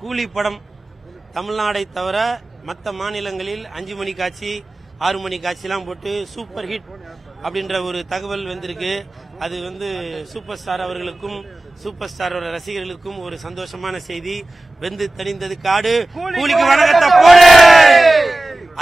கூலி படம் தமிழ்நாடை தவிர மற்ற மாநிலங்களில் அஞ்சு மணி காட்சி ஆறு மணி காட்சிலாம் போட்டு சூப்பர் ஹிட் அப்படின்ற ஒரு தகவல் வந்திருக்கு. அது வந்து சூப்பர் ஸ்டார் அவர்களுக்கும் சூப்பர் ஸ்டாரோட ரசிகர்களுக்கும் ஒரு சந்தோஷமான செய்தி. வெந்து தணிந்தது காடு. கூலிக்கு வணக்கத்தை போடு!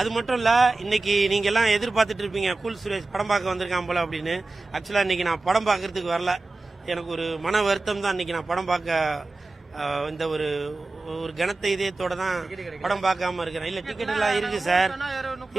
அது மட்டும் இல்ல இன்னைக்கு நீங்க எல்லாம் எதிர்பார்த்துட்டு இருப்பீங்க கூல் சுரேஷ் படம் பார்க்க வந்திருக்கான் போல அப்படின்னு. ஆக்சுவலா இன்னைக்கு நான் படம் பார்க்கறதுக்கு வரல. எனக்கு ஒரு மன வருத்தம் தான் இன்னைக்கு நான் படம் பார்க்க இந்த ஒரு ஒரு கனத்த இதயத்தோட தான் படம் பார்க்காம இருக்கிறேன். இல்ல டிக்கெட் எல்லாம் இருக்கு சார்.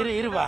இரு இருப்பா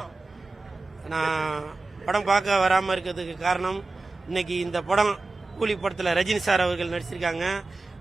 நான் படம் பார்க்க வராம இருக்கிறதுக்கு காரணம் இன்னைக்கு இந்த படம் கூலி படத்துல ரஜினி சார் அவர்கள் நடிச்சிருக்காங்க.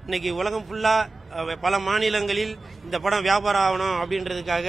இன்னைக்கு உலகம் ஃபுல்லா அஹ், பல மாநிலங்களில் இந்த படம் வியாபாரம் ஆகணும் அப்படின்றதுக்காக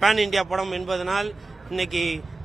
பேன் இந்தியா படம் என்பதனால் இன்னைக்கு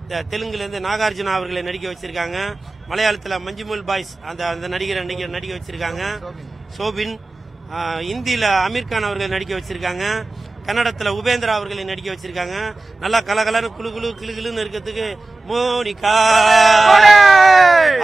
த- தெலுங்குல இருந்து நாகார்ஜுனா அவர்களை நடிக்க வச்சிருக்காங்க. மலையாளத்துல மஞ்சுமல் பாய்ஸ் அந்த அந்த நடிகரை நடிக்க நடிக்க வச்சிருக்காங்க. சோபின். இந்தியில அமீர் கான் அவர்களை நடிக்க வச்சிருக்காங்க. கன்னடத்துல உபேந்திரா அவர்களை நடிக்க வச்சிருக்காங்க. நல்லா கலகலன்னு குளு குளு கிளு கிளுன்னு இருக்கிறதுக்கு மோனிகா.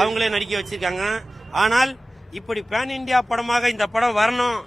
அவங்களே நடிக்க வச்சிருக்காங்க. ஆனால் இப்படி பேன் இந்தியா படமாக இந்த படம் வரணும்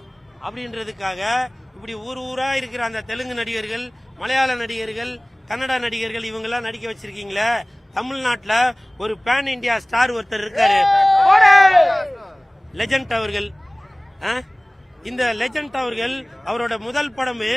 அப்படின்றதுக்காக இப்படி ஊர் ஊரா இருக்கிற அந்த தெலுங்கு நடிகர்கள் மலையாள நடிகர்கள் கன்னட நடிகர்கள் இவங்கெல்லாம் நடிக்க வச்சிருக்கீங்களே. தமிழ்நாட்டுல ஒரு பேன் இந்தியா ஸ்டார் ஒருத்தர் இருக்காரு. லெஜண்ட் அவர்கள். ஆ? இந்த லெஜண்ட் அவர்கள் அவரோட முதல் படமே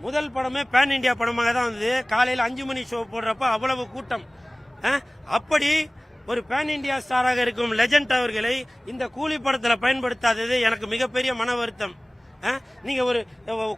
முதல் படமே பேன் இண்டியா படமாக தான் வந்தது காலையில் அஞ்சு மணி ஷோ போடுறப்ப அவ்வளவு கூட்டம் ஆ? அப்படி ஒரு பேன் இண்டியா ஸ்டாராக இருக்கும் லெஜண்ட் அவர்களை இந்த கூலி படத்தில் பயன்படுத்தாதது எனக்கு மிகப்பெரிய மன வருத்தம் நீங்கள் நீங்க ஒரு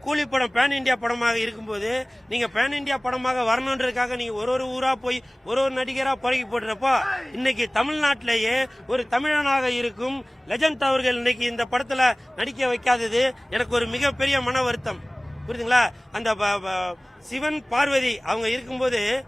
கூலி படம் பேன் இண்டியா படமாக இருக்கும்போது நீங்க பேன் இண்டியா படமாக வரணுன்றதுக்காக நீங்க ஒரு ஒரு ஊரா போய் ஒரு ஒரு நடிகரா பழகி போடுறப்போ இன்னைக்கு தமிழ்நாட்டிலேயே ஒரு தமிழனாக இருக்கும் லெஜண்ட் அவர்கள் இன்னைக்கு இந்த படத்துல நடிக்க வைக்காதது எனக்கு ஒரு மிகப்பெரிய மன வருத்தம். புரியுதுங்களா? அந்த ப- ப- சிவன் பார்வதி அவங்க இருக்கும்போது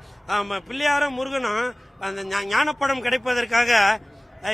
பிள்ளையாரும் முருகனும் அந்த ஞா- ஞானப்படம் கிடைப்பதற்காக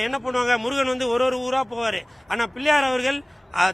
என்ன பண்ணுவாங்க? முருகன் வந்து ஒரு ஒரு ஊரா போவாரு. ஆனா பிள்ளையார் அவர்கள்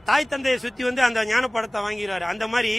தாய் தந்தையை சுத்தி வந்து அந்த ஞான படத்தை வாங்கிடுவாரு அந்த மாதிரி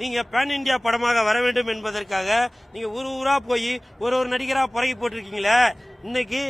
நீங்க பேன் இந்தியா படமாக வர வேண்டும் என்பதற்காக நீங்க ஊர் ஊரா போய் ஒரு ஒரு நடிகரா புறகி போட்டிருக்கீங்களே? இன்னைக்கு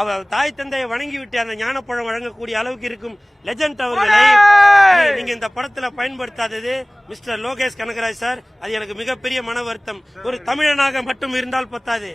அவ தாய் தந்தையை வணங்கி விட்டு அந்த ஞானப்பழம் வழங்கக்கூடிய அளவுக்கு இருக்கும் லெஜண்ட் அவர்களை நீங்க இந்த படத்துல பயன்படுத்தாதது மிஸ்டர் லோகேஷ் கனகராஜ் சார். அது எனக்கு மிகப்பெரிய மன வருத்தம். ஒரு தமிழனாக மட்டும் இருந்தால் பத்தாது.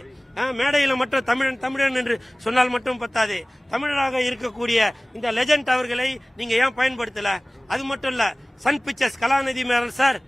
மேடையில மட்டும் தமிழன் தமிழன் என்று சொன்னால் மட்டும் பத்தாது. தமிழனாக இருக்கக்கூடிய இந்த லெஜண்ட் அவர்களை நீங்க ஏன் பயன்படுத்தல? அது மட்டும் இல்ல சன் பிக்சர்ஸ் கலாநிதி மேரல் சார்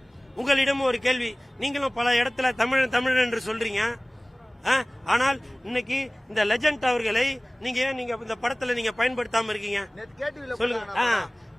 உங்களிடம் ஒரு கேள்வி. நீங்களும் பல இடத்துல தமிழன் தமிழன் என்று சொல்றீங்க? ஆனால் இன்னைக்கு இந்த லெஜண்ட் அவர்களை நீங்க ஏன் நீங்க இந்த படத்துல நீங்க பயன்படுத்தாம இருக்கீங்க? சொல்லுங்க.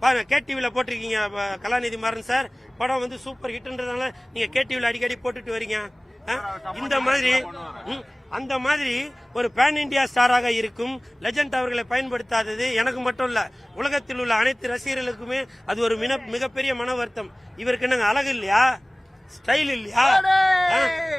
பாருங்க கேடிவில போட்டிருக்கீங்க கலாநிதி மாறன் சார். படம் வந்து சூப்பர் ஹிட்ன்றதுனால நீங்க கேடிவில அடிக்கடி போட்டுட்டு வரீங்க? இந்த மாதிரி அந்த மாதிரி ஒரு பேன் இந்தியா ஸ்டாராக இருக்கும். லெஜண்ட் அவர்களை பயன்படுத்தாதது எனக்கு மட்டும் இல்ல உலகத்தில் உள்ள அனைத்து ரசிகர்களுக்குமே அது ஒரு மிகப்பெரிய மன வருத்தம் இவருக்கு என்னங்க அழகு இல்லையா? ஸ்டைல் இல்லையா?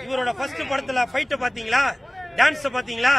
இவரோட ஃபர்ஸ்ட் படத்துல ஃபைட்ட பாத்தீங்களா? டான்ஸ் பாத்தீங்களா?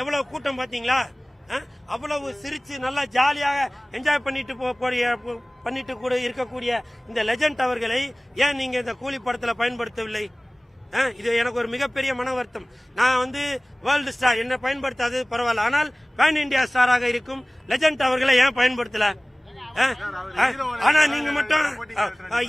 எவ்வளவு கூட்டம் பாத்தீங்களா? அவ்வளவு சிரிச்சு நல்லா ஜாலியாக என்ஜாய் பண்ணிட்டு பண்ணிட்டு கூட இருக்கக்கூடிய இந்த லெஜண்ட் அவர்களை ஏன் நீங்க இந்த கூலி படத்துல பயன்படுத்தவில்லை? இது எனக்கு ஒரு மிகப்பெரிய மன வருத்தம் நான் வந்து வேர்ல்டு ஸ்டார் என்ன பயன்படுத்தாது பரவாயில்ல ஆனால் பேன் இந்தியா ஸ்டாராக இருக்கும் லெஜண்ட் அவர்களை ஏன் பயன்படுத்தல ஆ? ஆனா நீங்க மட்டும்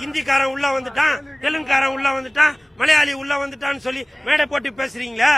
இந்திக்காரன் உள்ள வந்துட்டான் தெலுங்குக்காரன் உள்ள வந்துட்டான் மலையாளி உள்ள வந்துட்டான்னு சொல்லி மேடை போட்டு பேசுறீங்களே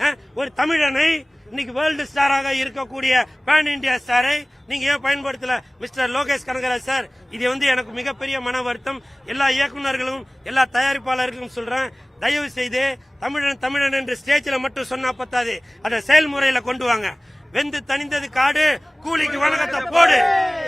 ஆ? ஒரு தமிழனை இன்னைக்கு வேர்ல்டு ஸ்டாராக இருக்கக்கூடிய பேன் இந்தியா ஸ்டாரை நீங்க ஏன் பயன்படுத்தல? மிஸ்டர் லோகேஷ் கனகராஜ் சார் இது வந்து எனக்கு மிகப்பெரிய மன வருத்தம். எல்லா இயக்குனர்களும் எல்லா தயாரிப்பாளர்களும் சொல்றேன் தயவு செய்து தமிழன் தமிழன் என்று ஸ்டேஜ்ல மட்டும் சொன்னா பத்தாது. அதை செயல்முறையில கொண்டு வாங்க. வெந்து தணிந்தது காடு கூலிக்கு வணக்கத்தை போடு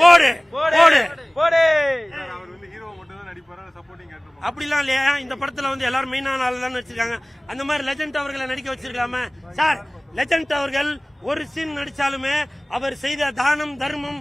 போடு போடு. அவர் வந்து ஹீரோ மட்டும் தான் நடிப்பாரு சப்போர்ட்டிங் கேட்டு அப்படிலாம் இல்லையா? இந்த படத்துல வந்து எல்லாரும் மெயினான ஆள் தான் நடிச்சிருக்காங்க. அந்த மாதிரி லெஜண்ட் அவர்களை நடிக்க வச்சிருக்காம. சார் லெஜண்ட் அவர்கள் ஒரு சீன் நடிச்சாலுமே அவர் செய்த தானம் தர்மம்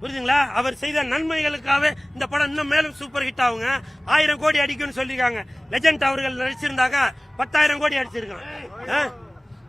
புரியுதுங்களா அவர் செய்த நன்மைகளுக்காக இந்த படம் இன்னும் மேலும் சூப்பர் ஹிட் ஆகுங்க. ஆயிரம் கோடி அடிக்கும்னு சொல்லியிருக்காங்க. லெஜண்ட் அவர்கள் நடிச்சிருந்தாக்க பத்தாயிரம் கோடி அடிச்சிருக்காங்க ஆ?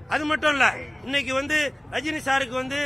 அது மட்டும் இல்ல இன்னைக்கு வந்து ரஜினி சாருக்கு வந்து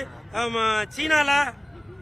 சீனால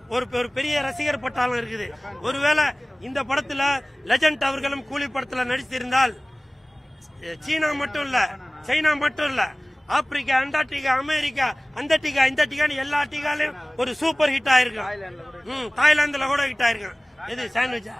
ஒரு ஒரு பெரிய ரசிகர் பட்டாளம் இருக்குது. ஒருவேளை இந்த படத்துல லெஜண்ட் அவர்களும் கூலி படத்துல நடித்திருந்தால் சீனா மட்டும் இல்ல சைனா மட்டும் இல்லை ஆப்பிரிக்கா அண்டார்டிகா அமெரிக்கா அந்த டீகா இந்த டீகான்னு எல்லா டீகாலையும் ஒரு சூப்பர் ஹிட் ஆயிருக்கான். ம் தாய்லாந்துல கூட ஹிட் ஆயிருக்கான். எது சாண்ட்விச்சா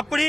அப்படி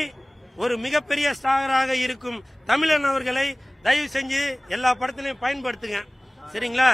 ஒரு மிகப்பெரிய ஸ்டாகராக இருக்கும் தமிழன் அவர்களை தயவு செஞ்சு எல்லா படத்திலையும் பயன்படுத்துங்க. சரிங்களா?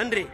நன்றி.